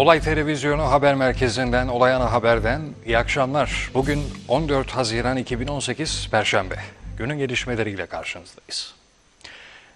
Olay Televizyonu Haber Merkezi'nden, Olay Ana Haber'den iyi akşamlar. Bugün 14 Haziran 2018 Perşembe. Günün gelişmeleriyle karşınızdayız.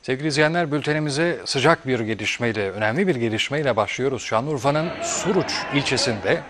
Sevgili izleyenler bültenimize sıcak bir gelişmeyle, önemli bir gelişmeyle başlıyoruz. Şanlıurfa'nın Suruç ilçesinde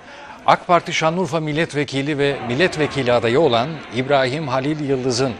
AK Parti Şanlıurfa Milletvekili ve Milletvekili adayı olan İbrahim Halil Yıldız'ın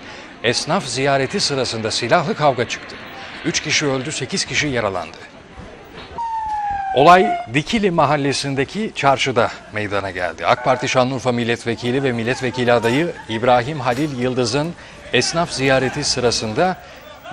esnaf ziyareti sırasında silahlı kavga çıktı. 3 kişi öldü, 8 kişi yaralandı. Olay Dikili mahallesindeki çarşıda meydana geldi. AK Parti Şanlıurfa Milletvekili ve Milletvekili adayı İbrahim Halil Yıldız'ın esnaf ziyareti sırasında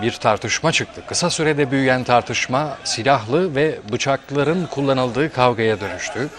bir tartışma çıktı. Kısa sürede büyüyen tartışma silahlı ve bıçakların kullanıldığı kavgaya dönüştü.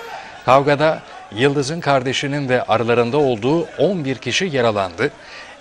Kavgada Yıldız'ın kardeşinin de aralarında olduğu 11 kişi yaralandı.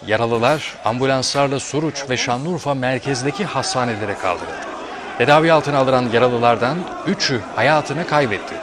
Yaralılar ambulanslarla Suruç ve Şanlıurfa merkezdeki hastanelere kaldırıldı. Tedavi altına alınan yaralılardan 3'ü hayatını kaybetti.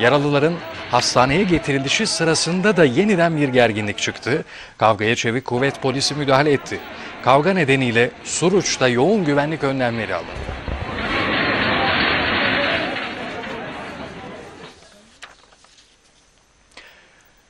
Yaralıların hastaneye getirilişi sırasında da yeniden bir gerginlik çıktı. Kavgaya çevik kuvvet polisi müdahale etti. Kavga nedeniyle Suruç'ta yoğun güvenlik önlemleri alındı.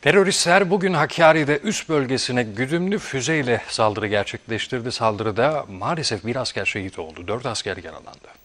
Teröristler bugün Hakkari'de üst bölgesine güdümlü füzeyle saldırı gerçekleştirdi. Saldırıda maalesef bir asker şehit oldu. Dört asker yaralandı.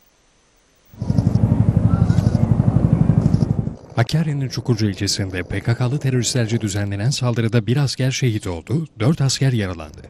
Hakkari'nin Çukurcu ilçesinde PKK'lı teröristlerce düzenlenen saldırıda bir asker şehit oldu, dört asker yaralandı.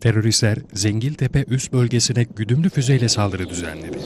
Teröristler Zengiltepe üst bölgesine güdümlü füzeyle saldırı düzenledi.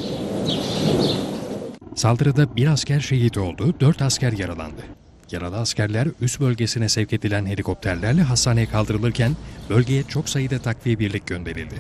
Saldırıda bir asker şehit oldu, dört asker yaralandı. Yaralı askerler üst bölgesine sevk edilen helikopterlerle hastaneye kaldırılırken bölgeye çok sayıda takviye birlik gönderildi.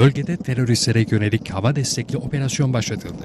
Bölgede teröristlere yönelik hava destekli operasyon başlatıldı.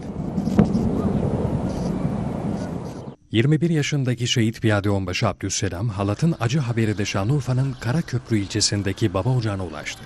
21 yaşındaki şehit piyade onbaşı Abdüsselam, halatın acı haberi de Şanlıurfa'nın Karaköprü ilçesindeki baba ocağına ulaştı.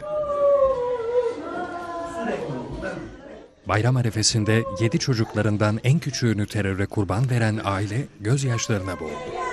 Bayram arefesinde 7 çocuklarından en küçüğünü teröre kurban veren aile gözyaşlarına boğuldu.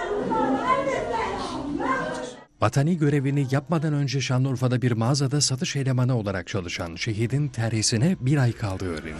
Vatani görevini yapmadan önce Şanlıurfa'da bir mağazada satış elemanı olarak çalışan şehidin terhisine bir ay kaldığı öğrenildi.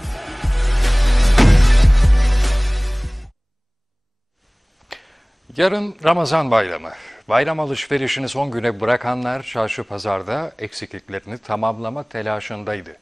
Yarın Ramazan bayramı. Bayram alışverişini son güne bırakanlar çarşı pazarda eksikliklerini tamamlama telaşındaydı.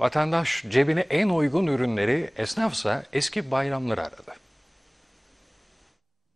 Vatandaş cebine en uygun ürünleri, esnafsa eski bayramları aradı.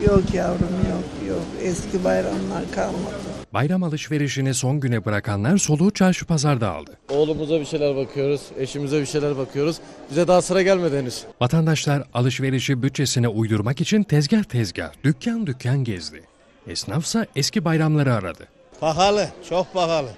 Yok yavrum yok yok eski bayramlar kalmadı. Bayram alışverişini son güne bırakanlar soluğu çarşı pazarda aldı. Oğlumuza bir şeyler bakıyoruz, eşimize bir şeyler bakıyoruz. Bize daha sıra gelmedi henüz. Vatandaşlar alışverişi bütçesine uydurmak için tezgah tezgah, dükkan dükkan gezdi. Esnafsa eski bayramları aradı. Pahalı, çok pahalı.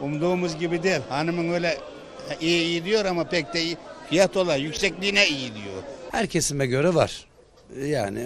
Umduğumuz gibi değil. Hanımın öyle iyi iyi diyor ama pek de iyi. Fiyat olarak yüksekliğine iyi diyor. Her kesime göre var. Yani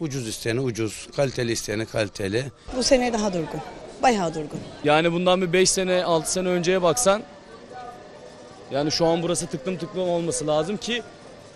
ucuz isteyeni ucuz, kaliteli isteyeni kaliteli. Bu sene daha durgun. Bayağı durgun. Yani bundan bir 5 sene, 6 sene önceye baksan yani şu an burası tıklım tıklım olması lazım ki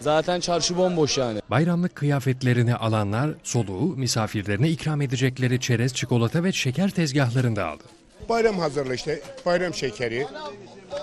zaten çarşı bomboş yani. Bayramlık kıyafetlerini alanlar soluğu misafirlerine ikram edecekleri çerez, çikolata ve şeker tezgahlarında aldı. Bayram hazırlı işte bayram şekeri.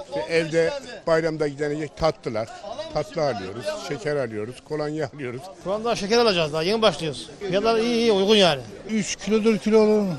İşte evde bayramda gidecek tatlılar. Tatlı alıyoruz, şeker alıyoruz, kolonya alıyoruz. Şu anda şeker alacağız daha yeni başlıyoruz. Fiyatlar iyi iyi uygun yani. 3 kilo 4 kilo olur mu?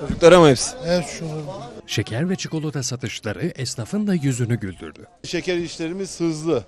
Çocuklara mı hepsi? Evet şu olur. Şeker ve çikolata satışları esnafın da yüzünü güldürdü. Şeker işlerimiz hızlı.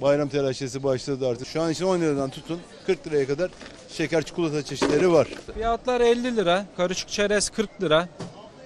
Bayram telaşesi başladı artık. Şu an için 10 liradan tutun 40 liraya kadar şeker çikolata çeşitleri var. Fiyatlar 50 lira, karışık çerez 40 lira,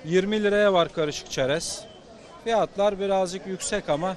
20 liraya var karışık çerez. Fiyatlar birazcık yüksek ama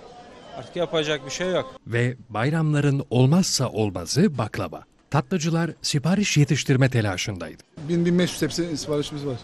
artık yapacak bir şey yok. Ve bayramların olmazsa olmazı baklava. Tatlıcılar sipariş yetiştirme telaşındaydı. 1000-1500 tepsi siparişimiz var.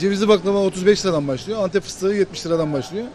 Cevizli baklava 35 liradan başlıyor. Antep fıstığı 70 liradan başlıyor.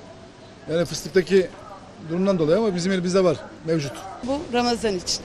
Yani fıstıktaki durumdan dolayı ama bizim elimizde var, mevcut. Bu Ramazan için.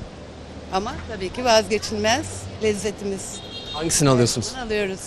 Ama tabii ki vazgeçilmez lezzetimiz. Hangisini alıyorsunuz? Bunu alıyoruz.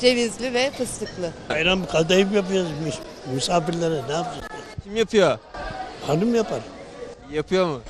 Cevizli ve fıstıklı. Bayram kadayıf yapıyoruz mis- misafirlere ne yapacağız? Kim yapıyor? Hanım yapar. Yapıyor mu?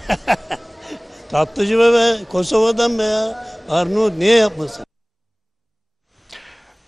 Tatlıcı be be Kosova'dan be ya. Arnavut niye yapmasın?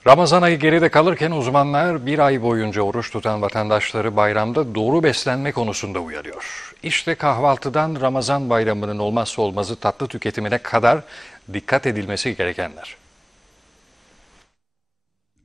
Ramazan ayı geride kalırken uzmanlar bir ay boyunca oruç tutan vatandaşları bayramda doğru beslenme konusunda uyarıyor. İşte kahvaltıdan Ramazan bayramının olmazsa olmazı tatlı tüketimine kadar dikkat edilmesi gerekenler.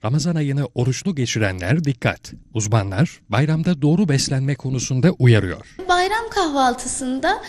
Ramazan ayını oruçlu geçirenler dikkat. Uzmanlar bayramda doğru beslenme konusunda uyarıyor. Bayram kahvaltısında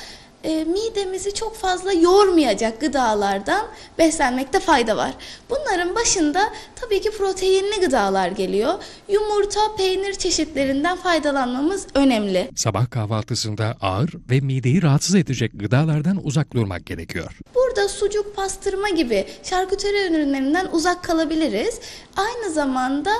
e, midemizi çok fazla yormayacak gıdalardan beslenmekte fayda var. Bunların başında tabii ki proteinli gıdalar geliyor. Yumurta, peynir çeşitlerinden faydalanmamız önemli. Sabah kahvaltısında ağır ve mideyi rahatsız edecek gıdalardan uzak durmak gerekiyor. Burada sucuk, pastırma gibi şarküteri ürünlerinden uzak kalabiliriz. Aynı zamanda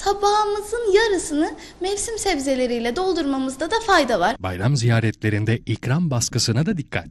tabağımızın yarısını mevsim sebzeleriyle doldurmamızda da fayda var. Bayram ziyaretlerinde ikram baskısına da dikkat.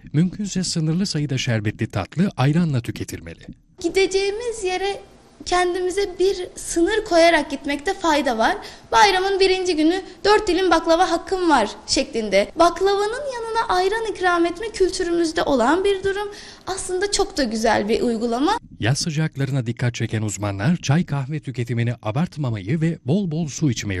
Mümkünse sınırlı sayıda şerbetli tatlı ayranla tüketilmeli. Gideceğimiz yere kendimize bir sınır koyarak gitmekte fayda var. Bayramın birinci günü dört dilim baklava hakkım var şeklinde. Baklavanın yanına ayran ikram etme kültürümüzde olan bir durum. Aslında çok da güzel bir uygulama. Yaz sıcaklarına dikkat çeken uzmanlar çay kahve tüketimini abartmamayı ve bol bol su içmeyi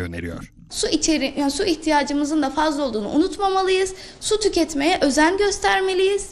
öneriyor. Su içeri, yani su ihtiyacımızın da fazla olduğunu unutmamalıyız. Su tüketmeye özen göstermeliyiz.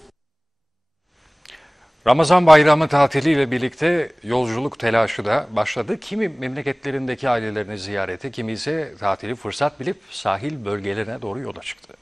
Ramazan bayramı tatiliyle birlikte yolculuk telaşı da başladı. Kimi memleketlerindeki ailelerini ziyarete, kimi ise tatili fırsat bilip sahil bölgelerine doğru yola çıktı.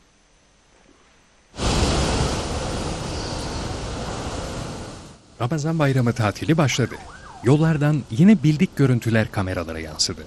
Ramazan bayramı tatili başladı. Yollardan yine bildik görüntüler kameralara yansıdı.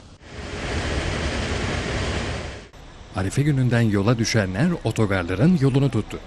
Arife gününden yola düşenler otogarların yolunu tuttu.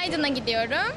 Aydın'a gidiyorum.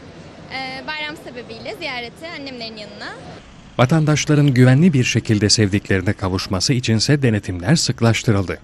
Ee, bayram sebebiyle ziyarete annemlerin yanına. Vatandaşların güvenli bir şekilde sevdiklerine kavuşması içinse denetimler sıklaştırıldı.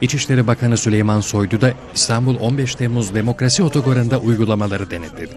İçişleri Bakanı Süleyman Soylu da İstanbul 15 Temmuz Demokrasi Otogarı'nda uygulamaları denetledi.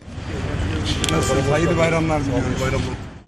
Hayırlı bayramlar diliyoruz.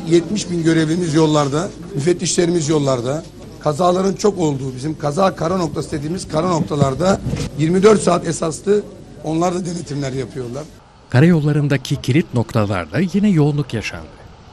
70 bin görevlimiz yollarda, müfettişlerimiz yollarda. Kazaların çok olduğu bizim kaza kara noktası dediğimiz kara noktalarda 24 saat esaslı onlar da denetimler yapıyorlar. Karayollarındaki kilit noktalarda yine yoğunluk yaşandı.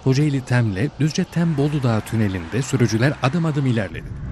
Kocaeli Tem'le Düzce Tem Bolu Dağı tünelinde sürücüler adım adım ilerledi.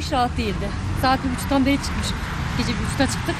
Hiç rahat değildi. Saat bir buçuktan beri çıkmış. Gece bir buçukta çıktık.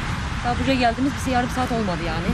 Daha buraya geldiğimiz bize yarım saat olmadı yani.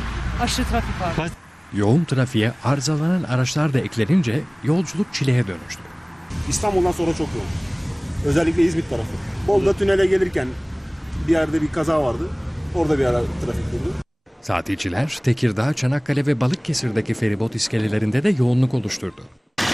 Aşırı trafik var. Yoğun trafiğe arızalanan araçlar da eklenince yolculuk çileye dönüştü. İstanbul'dan sonra çok yoğun. Özellikle İzmit tarafı. Bolu'da tünele gelirken bir yerde bir kaza vardı. Orada bir ara trafik durdu. Tatilciler Tekirdağ, Çanakkale ve Balıkesir'deki feribot iskelelerinde de yoğunluk oluşturdu.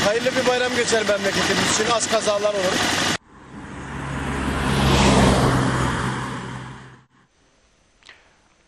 Hayırlı bir bayram geçer memleketimiz için. Az kazalar olur.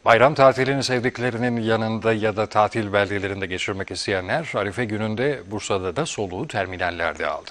Bayram tatilini sevdiklerinin yanında ya da tatil beldelerinde geçirmek isteyenler Arife gününde Bursa'da da soluğu terminallerde aldı.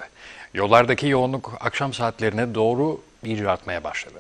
Yollardaki yoğunluk akşam saatlerine doğru iyice artmaya başladı.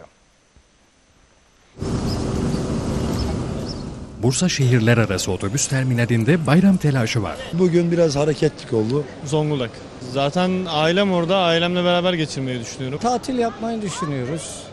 Bursa şehirler arası otobüs terminalinde bayram telaşı var. Bugün biraz hareketlik oldu. Zonguldak. Zaten ailem orada. Ailemle beraber geçirmeyi düşünüyorum. Tatil yapmayı düşünüyoruz.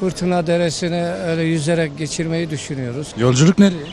Fırtına Deresi'ne öyle yüzerek geçirmeyi düşünüyoruz. Yolculuk nereye?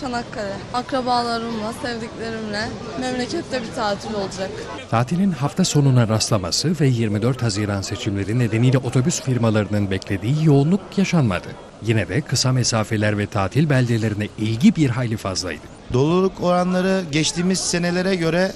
Çanakkale. Akrabalarımla, sevdiklerimle memlekette bir tatil olacak. Tatilin hafta sonuna rastlaması ve 24 Haziran seçimleri nedeniyle otobüs firmalarının beklediği yoğunluk yaşanmadı. Yine de kısa mesafeler ve tatil beldelerine ilgi bir hayli fazlaydı. Doluluk oranları geçtiğimiz senelere göre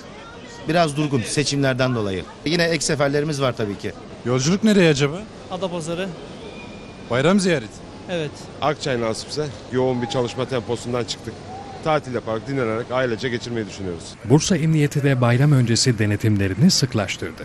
biraz durgun seçimlerden dolayı. Yine ek seferlerimiz var tabii ki. Yolculuk nereye acaba? Adapazarı. Bayram ziyareti. Evet. Akçay nasipse yoğun bir çalışma temposundan çıktık. Tatil yaparak, dinlenerek ailece geçirmeyi düşünüyoruz. Bursa Emniyeti de bayram öncesi denetimlerini sıklaştırdı.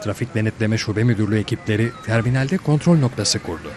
Trafik Denetleme Şube Müdürlüğü ekipleri terminalde kontrol noktası kurdu.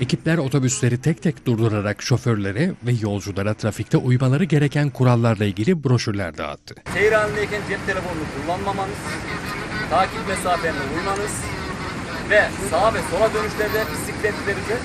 Ekipler otobüsleri tek tek durdurarak şoförlere ve yolculara trafikte uymaları gereken kurallarla ilgili broşürler dağıttı. Seyir halindeyken cep telefonunu kullanmamanız, takip mesafene uymanız ve sağa ve sola dönüşlerde bisikletlerinize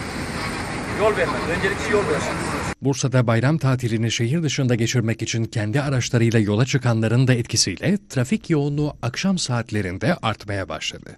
yol vermek. Öncelikli yol vermek. Bursa'da bayram tatilini şehir dışında geçirmek için kendi araçlarıyla yola çıkanların da etkisiyle trafik yoğunluğu akşam saatlerinde artmaya başladı.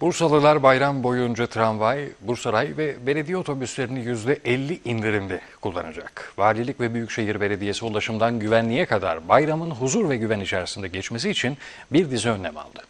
Bursalılar bayram boyunca tramvay, Bursaray ve belediye otobüslerini %50 indirimli kullanacak. Valilik ve Büyükşehir Belediyesi ulaşımdan güvenliğe kadar bayramın huzur ve güven içerisinde geçmesi için bir dizi önlem aldı.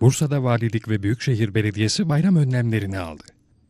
Bursa'da Valilik ve Büyükşehir Belediyesi bayram önlemlerini aldı.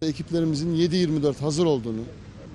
Ekiplerimizin 7-24 hazır olduğunu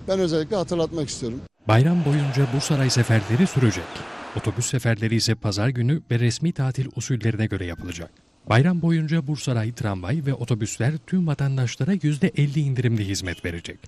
ben özellikle hatırlatmak istiyorum. Bayram boyunca Bursaray seferleri sürecek. Otobüs seferleri ise pazar günü ve resmi tatil usullerine göre yapılacak. Bayram boyunca Bursaray tramvay ve otobüsler tüm vatandaşlara %50 indirimli hizmet verecek.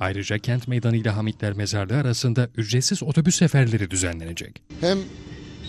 Ayrıca Kent Meydanı ile Hamitler Mezarlığı arasında ücretsiz otobüs seferleri düzenlenecek. Hem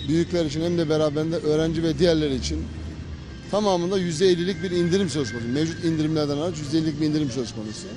büyükler için hem de beraberinde öğrenci ve diğerleri için tamamında %50'lik bir indirim söz konusu. Mevcut indirimlerden hariç %50'lik bir indirim söz konusu.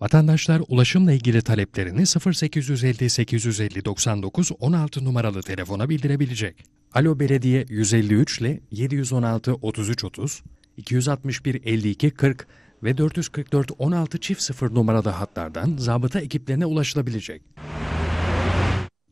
Vatandaşlar ulaşımla ilgili taleplerini 0850 850 99 16 numaralı telefona bildirebilecek. Alo Belediye 153 ile 716 33 30, 261 52 40 ve 444 16 çift 0 numaralı hatlardan zabıta ekiplerine ulaşılabilecek.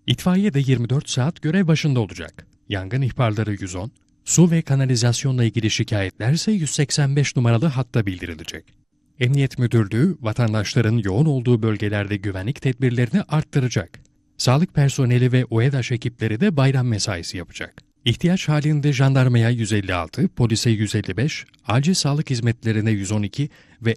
İtfaiye de 24 saat görev başında olacak. Yangın ihbarları 110, su ve kanalizasyonla ilgili şikayetler ise 185 numaralı hatta bildirilecek. Emniyet Müdürlüğü vatandaşların yoğun olduğu bölgelerde güvenlik tedbirlerini arttıracak. Sağlık personeli ve UEDAŞ ekipleri de bayram mesaisi yapacak. İhtiyaç halinde jandarmaya 156, polise 155, acil sağlık hizmetlerine 112 ve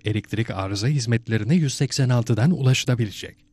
elektrik arıza hizmetlerine 186'dan ulaşılabilecek.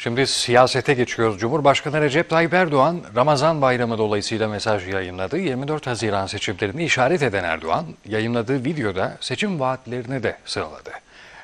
Şimdi siyasete geçiyoruz. Cumhurbaşkanı Recep Tayyip Erdoğan Ramazan bayramı dolayısıyla mesaj yayınladı. 24 Haziran seçimlerini işaret eden Erdoğan yayınladığı videoda seçim vaatlerini de sıraladı.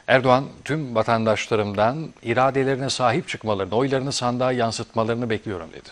Erdoğan tüm vatandaşlarımdan iradelerine sahip çıkmalarını, oylarını sandığa yansıtmalarını bekliyorum dedi.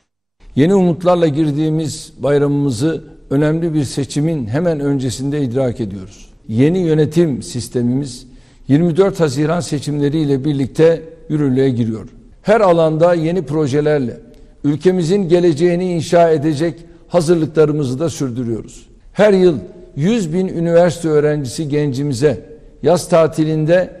Yeni umutlarla girdiğimiz bayramımızı önemli bir seçimin hemen öncesinde idrak ediyoruz. Yeni yönetim sistemimiz 24 Haziran seçimleriyle birlikte yürürlüğe giriyor. Her alanda yeni projelerle ülkemizin geleceğini inşa edecek hazırlıklarımızı da sürdürüyoruz. Her yıl 100 bin üniversite öğrencisi gencimize yaz tatilinde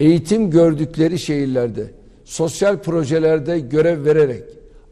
eğitim gördükleri şehirlerde sosyal projelerde görev vererek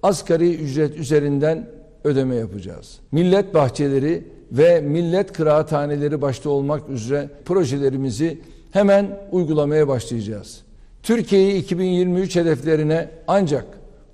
asgari ücret üzerinden ödeme yapacağız. Millet bahçeleri ve millet kıraathaneleri başta olmak üzere projelerimizi hemen uygulamaya başlayacağız. Türkiye'yi 2023 hedeflerine ancak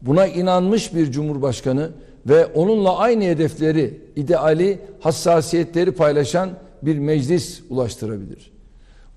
buna inanmış bir cumhurbaşkanı ve onunla aynı hedefleri, ideali, hassasiyetleri paylaşan bir meclis ulaştırabilir.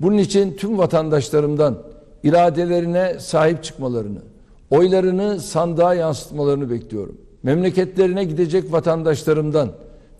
Bunun için tüm vatandaşlarımdan iradelerine sahip çıkmalarını, oylarını sandığa yansıtmalarını bekliyorum. Memleketlerine gidecek vatandaşlarımdan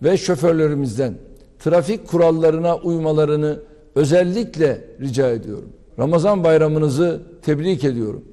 ve şoförlerimizden trafik kurallarına uymalarını özellikle rica ediyorum. Ramazan bayramınızı tebrik ediyorum.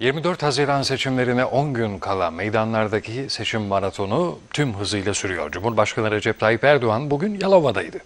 24 Haziran seçimlerine 10 gün kala meydanlardaki seçim maratonu tüm hızıyla sürüyor. Cumhurbaşkanı Recep Tayyip Erdoğan bugün Yalova'daydı.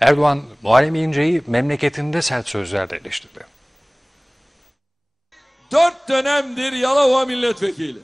Erdoğan, Muharrem İnce'yi memleketinde sert sözlerle eleştirdi. Dört dönemdir Yalova milletvekili.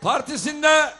Partisinde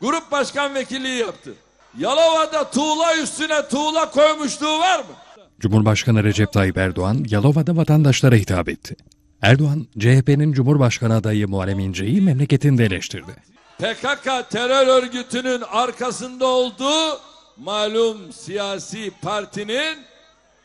grup başkan vekilliği yaptı. Yalova'da tuğla üstüne tuğla koymuşluğu var mı? Cumhurbaşkanı Recep Tayyip Erdoğan, Yalova'da vatandaşlara hitap etti. Erdoğan, CHP'nin Cumhurbaşkanı adayı Muharrem İnce'yi memleketinde eleştirdi. PKK terör örgütünün arkasında olduğu malum siyasi partinin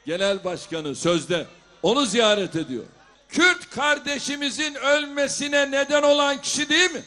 genel başkanı sözde onu ziyaret ediyor. Kürt kardeşimizin ölmesine neden olan kişi değil mi?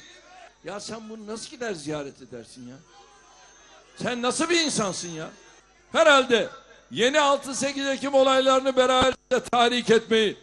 Ya sen bunu nasıl gider ziyaret edersin ya? Sen nasıl bir insansın ya? Herhalde yeni 6-8 Ekim olaylarını beraberce tahrik etmeyi,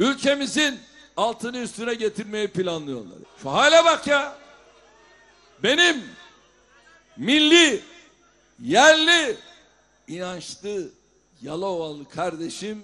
ülkemizin altını üstüne getirmeyi planlıyorlar. Şu hale bak ya. Benim milli, yerli, inançlı Yalovalı kardeşim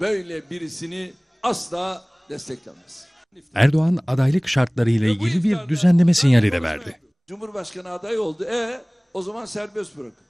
böyle birisini asla desteklemez. Erdoğan adaylık şartlarıyla ilgili bir düzenleme sinyali de verdi. Cumhurbaşkanı adayı oldu. E o zaman serbest bırakın.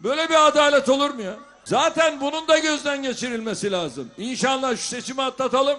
Böyle bir adalet olur mu ya? Zaten bunun da gözden geçirilmesi lazım. İnşallah şu seçimi atlatalım.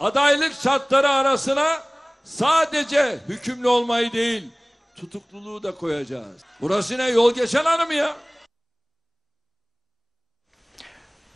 Adaylık şartları arasına sadece hükümlü olmayı değil, tutukluluğu da koyacağız. Burası ne yol geçen anı mı ya?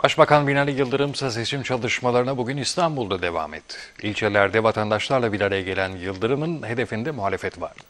Başbakan Binali Yıldırım ise seçim çalışmalarına bugün İstanbul'da devam etti. İlçelerde vatandaşlarla bir araya gelen Yıldırım'ın hedefinde muhalefet vardı.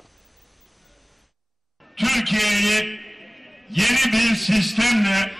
Türkiye'yi yeni bir sistemle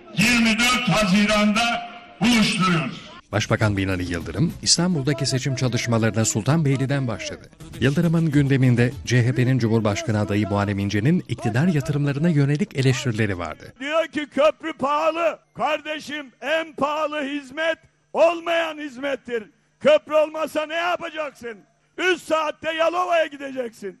24 Haziran'da buluşturuyoruz. Başbakan Binali Yıldırım, İstanbul'daki seçim çalışmalarına Sultanbeyli'den başladı. Yıldırım'ın gündeminde CHP'nin Cumhurbaşkanı adayı Muharrem İnce'nin iktidar yatırımlarına yönelik eleştirileri vardı. Diyor ki köprü pahalı. Kardeşim en pahalı hizmet olmayan hizmettir. Köprü olmasa ne yapacaksın? 3 saatte Yalova'ya gideceksin.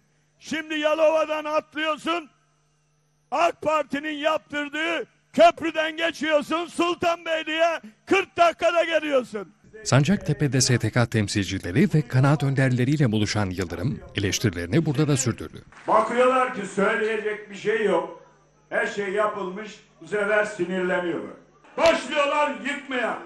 Şimdi Yalova'dan atlıyorsun. AK Parti'nin yaptırdığı köprüden geçiyorsun Sultanbeyli'ye 40 dakikada geliyorsun. Sancaktepe'de STK temsilcileri ve kanaat önderleriyle buluşan Yıldırım, eleştirilerini burada da sürdürdü. Bakıyorlar ki söyleyecek bir şey yok. Her şey yapılmış. Bu sefer sinirleniyorlar. Başlıyorlar yıkmaya.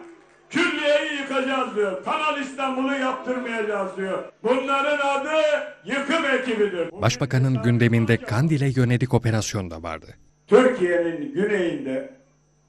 Külliyeyi yıkacağız diyor. Kanal İstanbul'u yaptırmayacağız diyor. Bunların adı yıkım ekibidir. Başbakanın gündeminde Kandil'e yönelik operasyon da vardı. Türkiye'nin güneyinde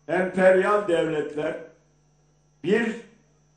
emperyal devletler bir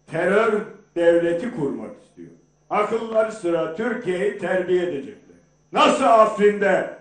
terör devleti kurmak istiyor. Akılları sıra Türkiye'yi terbiye edecekler. Nasıl Afrin'de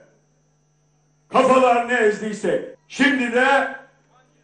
kafalarını ezdiysek şimdi de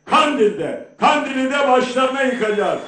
Kandil'de, Kandil'i de başlarına yıkacağız.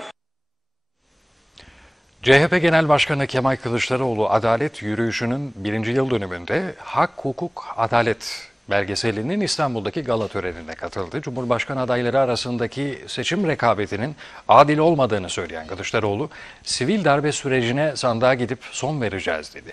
CHP Genel Başkanı Kemal Kılıçdaroğlu adalet yürüyüşünün birinci yıl dönümünde Hak, Hukuk, Adalet belgeselinin İstanbul'daki gala törenine katıldı. Cumhurbaşkanı adayları arasındaki seçim rekabetinin adil olmadığını söyleyen Kılıçdaroğlu, sivil darbe sürecine sandığa gidip son vereceğiz dedi.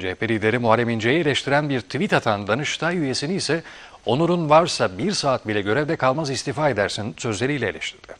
CHP lideri Muharrem İnce'yi eleştiren bir tweet atan Danıştay üyesini ise onurun varsa bir saat bile görevde kalmaz istifa edersin sözleriyle eleştirdi.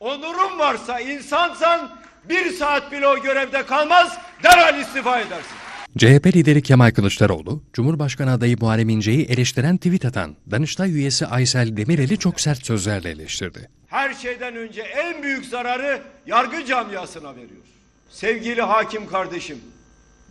Onurun varsa insansan bir saat bile o görevde kalmaz derhal istifa edersin. CHP lideri Kemal Kılıçdaroğlu, Cumhurbaşkanı adayı Muharrem İnce'yi eleştiren tweet atan Danıştay üyesi Aysel Demirel'i çok sert sözlerle eleştirdi. Her şeyden önce en büyük zararı yargı camiasına veriyor. Sevgili hakim kardeşim,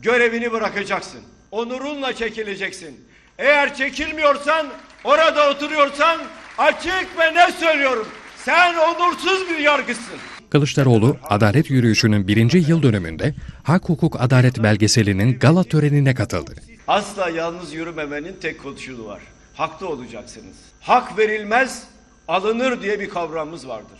görevini bırakacaksın. Onurunla çekileceksin. Eğer çekilmiyorsan, orada oturuyorsan açık ve ne söylüyorum? Sen onursuz bir yargısın. Kılıçdaroğlu, adalet yürüyüşünün birinci yıl dönümünde Hak Hukuk Adalet belgeselinin gala törenine katıldı. Asla yalnız yürümemenin tek koşulu var. Haklı olacaksınız. Hak verilmez, alınır diye bir kavramımız vardır.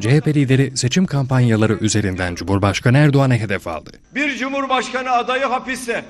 CHP lideri seçim kampanyaları üzerinden Cumhurbaşkanı Erdoğan'a hedef aldı. Bir cumhurbaşkanı adayı hapiste.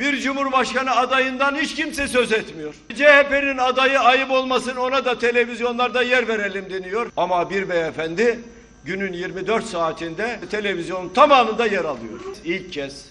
Bir cumhurbaşkanı adayından hiç kimse söz etmiyor. CHP'nin adayı ayıp olmasın ona da televizyonlarda yer verelim deniyor. Ama bir beyefendi günün 24 saatinde televizyon tamamında yer alıyor. İlk kez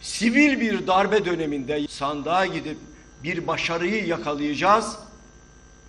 sivil bir darbe döneminde sandığa gidip bir başarıyı yakalayacağız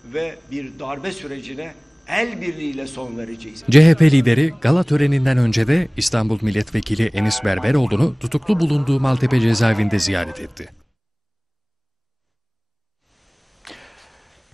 ve bir darbe sürecine el birliğiyle son vereceğiz. CHP lideri gala töreninden önce de İstanbul Milletvekili Enis Berberoğlu'nu tutuklu bulunduğu Maltepe cezaevinde ziyaret etti.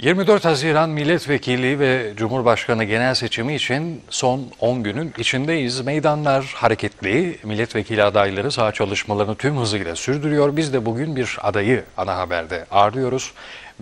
24 Haziran Milletvekili ve Cumhurbaşkanı genel seçimi için son 10 günün içindeyiz. Meydanlar hareketli, milletvekili adayları saha çalışmalarını tüm hızıyla sürdürüyor. Biz de bugün bir adayı ana haberde ağırlıyoruz.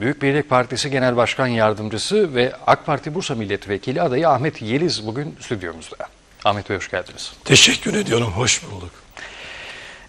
Büyük Birlik Partisi Genel Başkan Yardımcısı ve AK Parti Bursa Milletvekili adayı Ahmet Yeliz bugün stüdyomuzda. Ahmet Bey hoş geldiniz. Teşekkür ediyorum, hoş bulduk.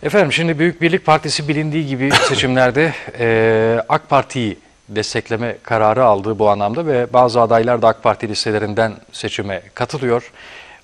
Efendim şimdi Büyük Birlik Partisi bilindiği gibi seçimlerde e, AK Parti'yi destekleme kararı aldığı bu anlamda ve bazı adaylar da AK Parti listelerinden seçime katılıyor.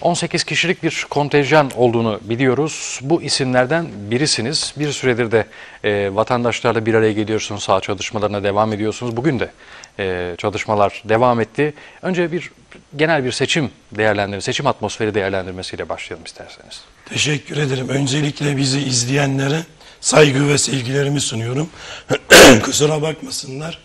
18 kişilik bir kontenjan olduğunu biliyoruz. Bu isimlerden birisiniz. Bir süredir de e, vatandaşlarla bir araya geliyorsunuz, sağ çalışmalarına devam ediyorsunuz. Bugün de e, çalışmalar devam etti. Önce bir genel bir seçim değerlendirme, seçim atmosferi değerlendirmesiyle başlayalım isterseniz. Teşekkür ederim. Öncelikle bizi izleyenlere saygı ve sevgilerimi sunuyorum. Kusura bakmasınlar.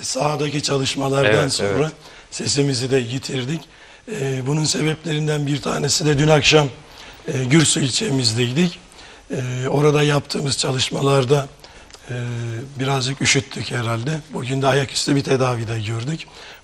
E, Sahadaki çalışmalardan Evet, sonra evet. sesimizi de yitirdik. E, Bunun sebeplerinden bir tanesi de dün akşam e, Gürsü ilçemizdeydik. E, Orada yaptığımız çalışmalarda e, birazcık üşüttük herhalde. Bugün de ayaküstü bir tedavide gördük.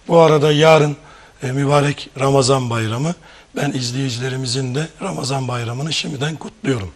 Bu arada yarın e, mübarek Ramazan bayramı. Ben izleyicilerimizin de Ramazan bayramını şimdiden kutluyorum.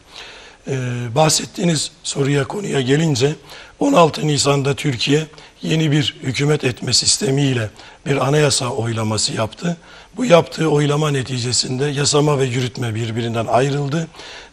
Ee, bahsettiğiniz soruya konuya gelince 16 Nisan'da Türkiye yeni bir hükümet etme sistemiyle bir anayasa oylaması yaptı. Bu yaptığı oylama neticesinde yasama ve yürütme birbirinden ayrıldı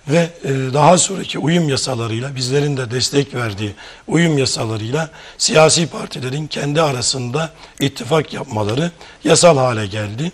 ve e, daha sonraki uyum yasalarıyla bizlerin de destek verdiği uyum yasalarıyla siyasi partilerin kendi arasında ittifak yapmaları yasal hale geldi.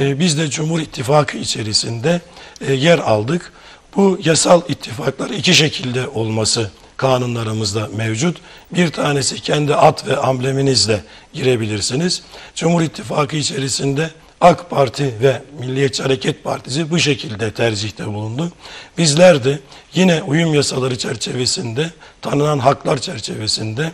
E, Biz de Cumhur İttifakı içerisinde e, yer aldık. Bu yasal ittifaklar iki şekilde olması kanunlarımızda mevcut. Bir tanesi kendi at ve ambleminizle girebilirsiniz. Cumhur İttifakı içerisinde AK Parti ve Milliyetçi Hareket Partisi bu şekilde tercihte bulundu. Bizler de yine uyum yasaları çerçevesinde, tanınan haklar çerçevesinde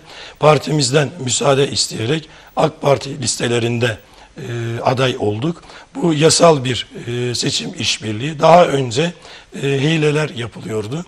partimizden müsaade isteyerek AK Parti listelerinde e, aday olduk. Bu yasal bir e, seçim işbirliği. Daha önce e, hileler yapılıyordu.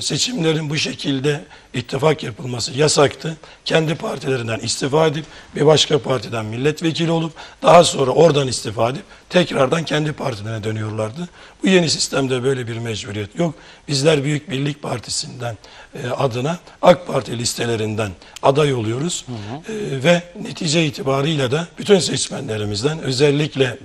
Seçimlerin bu şekilde ittifak yapılması yasaktı. Kendi partilerinden istifa edip bir başka partiden milletvekili olup daha sonra oradan istifa edip tekrardan kendi partilerine dönüyorlardı. Bu yeni sistemde böyle bir mecburiyet yok. Bizler Büyük Birlik Partisi'nden e, adına AK Parti listelerinden aday oluyoruz. E, ve netice itibarıyla da bütün seçmenlerimizden özellikle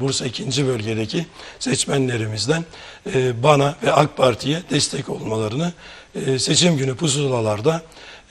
Bursa 2. bölgedeki seçmenlerimizden e, bana ve AK Parti'ye destek olmalarını e, seçim günü pusulalarda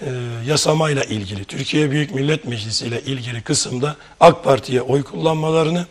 e, yasamayla ilgili, Türkiye Büyük Millet Meclisi ile ilgili kısımda AK Parti'ye oy kullanmalarını,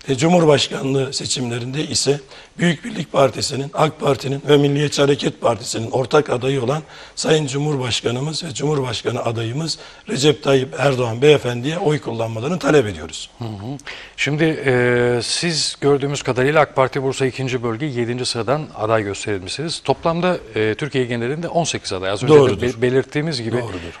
e, Cumhurbaşkanlığı seçimlerinde ise Büyük Birlik Partisi'nin, AK Parti'nin ve Milliyetçi Hareket Partisi'nin ortak adayı olan Sayın Cumhurbaşkanımız ve Cumhurbaşkanı adayımız Recep Tayyip Erdoğan beyefendiye oy kullanmalarını talep ediyoruz. Hı hı. Şimdi e, siz gördüğümüz kadarıyla AK Parti Bursa 2. Bölge 7. sıradan aday gösterilmişsiniz. Toplamda e, Türkiye genelinde 18 aday. Az önce Doğrudur. de be- belirttiğimiz gibi Doğrudur.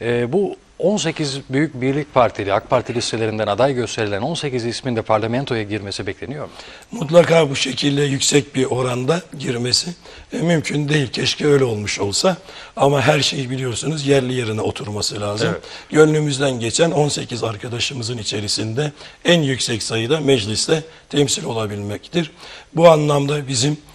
e, bu 18 Büyük Birlik Partili, AK Parti listelerinden aday gösterilen 18 ismin de parlamentoya girmesi bekleniyor mu? mutlaka bu şekilde yüksek bir oranda girmesi e, mümkün değil. Keşke öyle olmuş olsa ama her şey biliyorsunuz yerli yerine oturması lazım. Evet. Gönlümüzden geçen 18 arkadaşımızın içerisinde en yüksek sayıda mecliste temsil olabilmektir. Bu anlamda bizim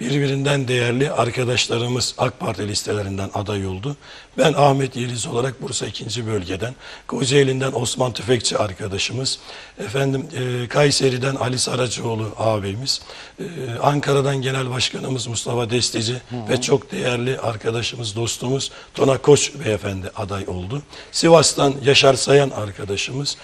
birbirinden değerli arkadaşlarımız AK Parti listelerinden aday oldu. Ben Ahmet Yeliz olarak Bursa 2. bölgeden, Kocaeli'nden Osman Tüfekçi arkadaşımız, efendim e, Kayseri'den Ali Saraçoğlu ağabeyimiz, e, Ankara'dan Genel Başkanımız Mustafa Destici ve çok değerli arkadaşımız, dostumuz Tona Koç beyefendi aday oldu. Sivas'tan Yaşar Sayan arkadaşımız,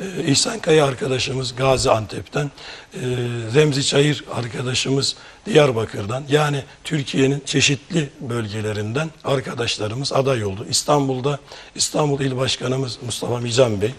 e, İhsan Kaya arkadaşımız Gaziantep'ten, e, Remzi Çayır arkadaşımız Diyarbakır'dan yani Türkiye'nin çeşitli bölgelerinden arkadaşlarımız aday oldu. İstanbul'da İstanbul İl Başkanımız Mustafa Mican Bey,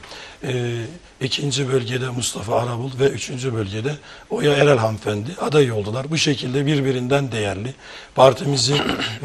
e, ikinci bölgede Mustafa Arabul ve üçüncü bölgede Oya Erel hanımefendi aday oldular. Bu şekilde birbirinden değerli partimizi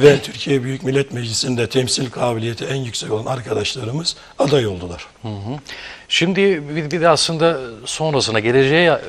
ve Türkiye Büyük Millet Meclisi'nde temsil kabiliyeti en yüksek olan arkadaşlarımız aday oldular. Şimdi bir, bir de aslında sonrasına geleceğe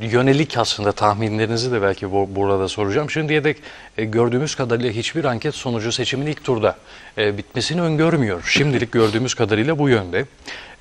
yönelik aslında tahminlerinizi de belki bu, burada soracağım. Şimdiye dek e, gördüğümüz kadarıyla hiçbir anket sonucu seçimin ilk turda e, bitmesini öngörmüyor. Şimdilik gördüğümüz kadarıyla bu yönde.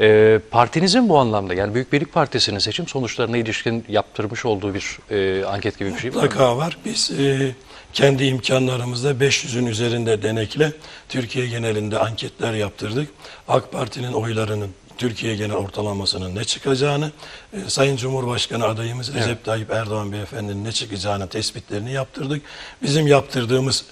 E, partinizin bu anlamda yani Büyük Birlik Partisi'nin seçim sonuçlarına ilişkin yaptırmış olduğu bir e, anket gibi bir şey var mı? Mutlaka var. Biz e, kendi imkanlarımızda 500'ün üzerinde denekle Türkiye genelinde anketler yaptırdık. AK Parti'nin oylarının Türkiye genel ortalamasının ne çıkacağını, e, Sayın Cumhurbaşkanı adayımız Recep Tayyip Erdoğan beyefendinin ne çıkacağını tespitlerini yaptırdık. Bizim yaptırdığımız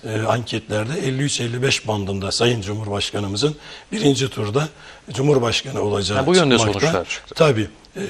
e, anketlerde 53-55 bandında Sayın Cumhurbaşkanımızın birinci turda Cumhurbaşkanı olacağı Ha, bu yönde çıkmakta. sonuçlar çıktı. Tabii. E,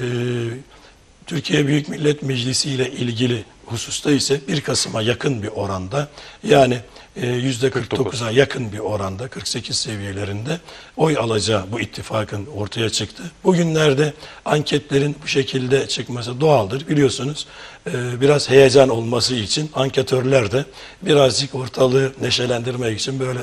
Türkiye Büyük Millet Meclisi ile ilgili hususta ise 1 Kasım'a yakın bir oranda yani %49'a yakın bir oranda 48 seviyelerinde oy alacağı bu ittifakın ortaya çıktı. Bugünlerde anketlerin bu şekilde çıkması doğaldır. Biliyorsunuz e, biraz heyecan olması için anketörler de birazcık ortalığı neşelendirmek için böyle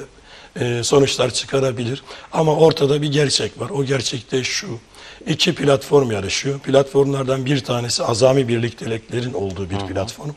e, sonuçlar çıkarabilir. Ama ortada bir gerçek var. O gerçekte şu. İki platform yarışıyor. Platformlardan bir tanesi azami birlikteliklerin olduğu bir platform.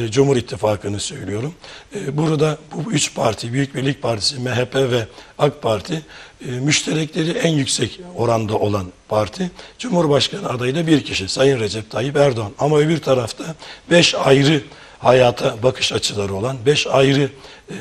E, Cumhur İttifakı'nı söylüyorum. E, burada bu üç parti, Büyük Birlik Partisi, MHP ve AK Parti e, müşterekleri en yüksek oranda olan parti. Cumhurbaşkanı adayı da bir kişi, Sayın Recep Tayyip Erdoğan. Ama öbür tarafta beş ayrı hayata bakış açıları olan, beş ayrı e,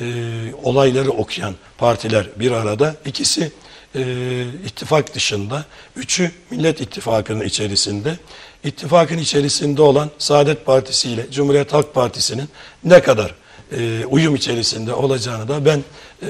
olayları okuyan partiler bir arada. İkisi e, ittifak dışında, üçü Millet İttifakı'nın içerisinde. İttifakın içerisinde olan Saadet Partisi ile Cumhuriyet Halk Partisi'nin ne kadar e, uyum içerisinde olacağını da ben e,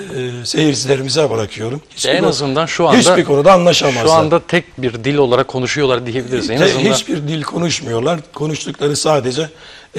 seyircilerimize bırakıyorum. Hiçbir en azından şu anda hiçbir konuda anlaşamazlar. Şu anda tek bir dil olarak konuşuyorlar diyebiliriz. En Te- azından Hiçbir dil konuşmuyorlar. Konuştukları sadece e,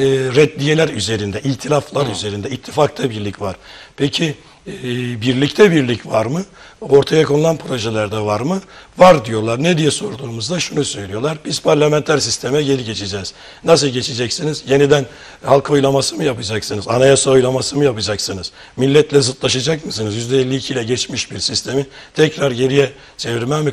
reddiyeler üzerinde, iltilaflar üzerinde. İttifakta birlik var. Peki e, birlikte birlik var mı? Ortaya konulan projelerde var mı? Var diyorlar. Ne diye sorduğumuzda şunu söylüyorlar. Biz parlamenter sisteme geri geçeceğiz. Nasıl geçeceksiniz? Yeniden halk oylaması mı yapacaksınız? Anayasa oylaması mı yapacaksınız? Milletle zıtlaşacak mısınız? %52 ile geçmiş bir sistemi tekrar geriye çevirmeye mi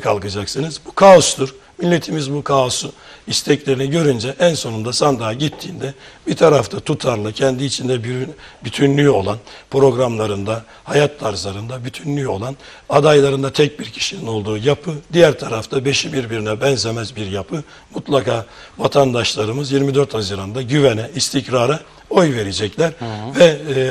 kalkacaksınız? Bu kaostur. Milletimiz bu kaosu, isteklerini görünce en sonunda sandığa gittiğinde bir tarafta tutarlı, kendi içinde bir bütünlüğü olan programlarında, hayat tarzlarında bütünlüğü olan adaylarında tek bir kişinin olduğu yapı, diğer tarafta beşi birbirine benzemez bir yapı. Mutlaka vatandaşlarımız 24 Haziran'da güvene, istikrara oy verecekler ve e,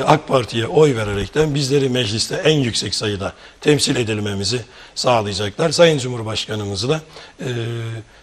AK Parti'ye oy vererekten bizleri mecliste en yüksek sayıda temsil edilmemizi sağlayacaklar. Sayın Cumhurbaşkanımızı da e,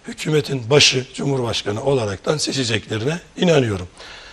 hükümetin başı Cumhurbaşkanı olaraktan seçeceklerine inanıyorum.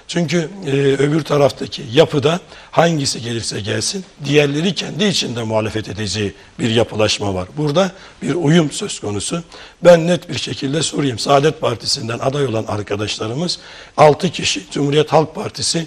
Çünkü e, öbür taraftaki yapıda hangisi gelirse gelsin diğerleri kendi içinde muhalefet edeceği bir yapılaşma var. Burada bir uyum söz konusu. Ben net bir şekilde sorayım. Saadet Partisi'nden aday olan arkadaşlarımız 6 kişi Cumhuriyet Halk Partisi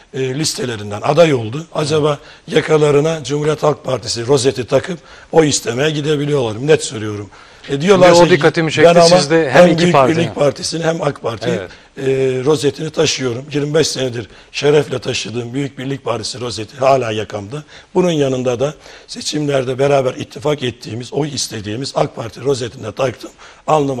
e, listelerinden aday oldu. Acaba yakalarına Cumhuriyet Halk Partisi rozeti takıp o istemeye gidebiliyorlar mı? Net soruyorum. E diyorlarsa Şimdi o ki, dikkatimi çekti. ben ama Siz de hem iki Büyük parti- Birlik Partisi'ni hem AK Parti'yi Evet. e, rozetini taşıyorum. 25 senedir şerefle taşıdığım Büyük Birlik Partisi rozeti hala yakamda. Bunun yanında da seçimlerde beraber ittifak ettiğimiz, oy istediğimiz AK Parti rozetinde taktım. Alnım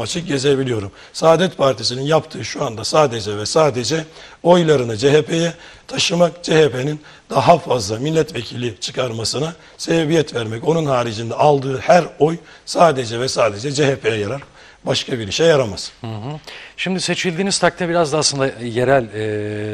açık gezebiliyorum. Saadet Partisi'nin yaptığı şu anda sadece ve sadece oylarını CHP'ye taşımak, CHP'nin daha fazla milletvekili çıkarmasına sebebiyet vermek. Onun haricinde aldığı her oy sadece ve sadece CHP'ye yarar. Başka bir işe yaramaz. Hı hı. Şimdi seçildiğiniz takdirde biraz da aslında yerel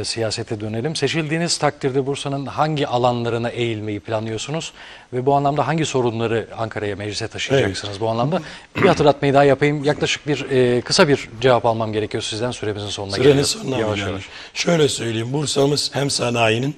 e, siyasete dönelim. Seçildiğiniz takdirde Bursa'nın hangi alanlarına eğilmeyi planlıyorsunuz ve bu anlamda hangi sorunları Ankara'ya meclise taşıyacaksınız bu anlamda? Bir hatırlatmayı daha yapayım. Yaklaşık bir e, kısa bir cevap almam gerekiyor sizden süremizin sonuna Sürenin geliyoruz. sonuna Yavaş yavaş. Şöyle söyleyeyim. Bursa'mız hem sanayinin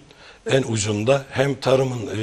en ucunda hem tarımın e,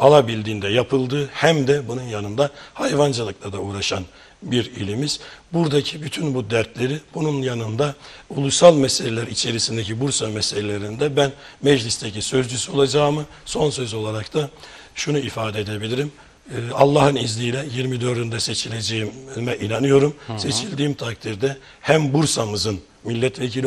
alabildiğinde yapıldığı hem de bunun yanında hayvancılıkla da uğraşan bir ilimiz. Buradaki bütün bu dertleri bunun yanında ulusal meseleler içerisindeki Bursa meselelerinde ben meclisteki sözcüsü olacağımı son söz olarak da şunu ifade edebilirim. Ee, Allah'ın izniyle 24'ünde seçileceğime inanıyorum. Hı hı. Seçildiğim takdirde hem Bursa'mızın milletvekili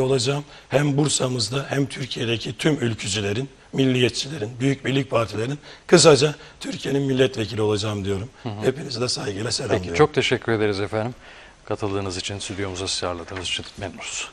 olacağım hem Bursa'mızda hem Türkiye'deki tüm ülkücülerin, milliyetçilerin, büyük birlik partilerin kısaca Türkiye'nin milletvekili olacağım diyorum. Hı hı. Hepinizi de saygıyla selamlıyorum. Peki çok teşekkür ederiz efendim. Katıldığınız için, stüdyomuza sizi ağırladığınız için memnunuz.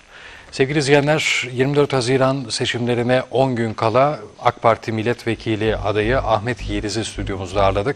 Sevgili izleyenler 24 Haziran seçimlerine 10 gün kala AK Parti milletvekili adayı Ahmet Yeliz'i stüdyomuzda ağırladık.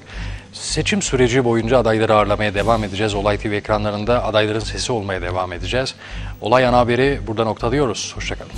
Seçim süreci boyunca adayları ağırlamaya devam edeceğiz. Olay TV ekranlarında adayların sesi olmaya devam edeceğiz. Olay ana haberi burada noktalıyoruz. Hoşçakalın.